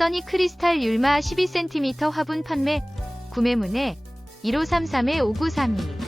써니 크리스탈 율마 12cm 화분 판매 구매문의 1533-5932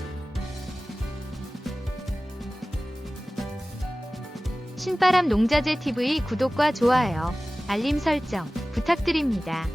신바람 농자재 TV 구독과 좋아요, 알림 설정 부탁드립니다.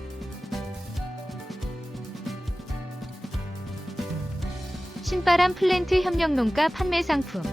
신바람 플랜트 협력농가 판매 상품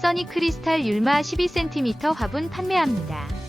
써니 크리스탈 율마 12cm 화분 판매합니다.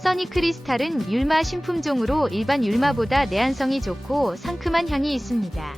써니 크리스탈은 율마 신품종으로 일반 율마보다 내한성이 좋고 상큼한 향이 있습니다.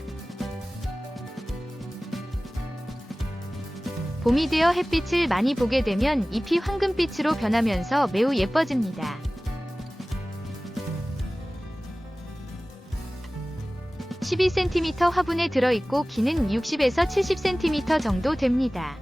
봄이 되어 햇빛을 많이 보게 되면 잎이 황금빛으로 변하면서 매우 예뻐집니다. (12cm) 화분에 들어있고 키는 60에서 70cm 정도 됩니다.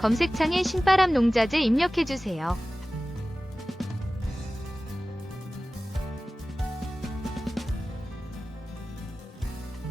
검색창에 신바람 농자재 입력해주세요.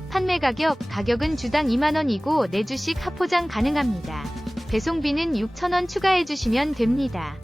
판매 가격, 가격은 주당 2만원이고 4주씩 합포장 가능합니다. 배송비는 6,000원 추가해주시면 됩니다.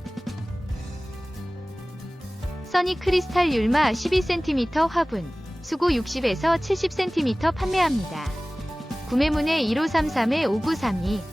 써니 크리스탈 율마 12cm 화분, 수고 60에서 70cm 판매합니다. 구매문의 1533-5932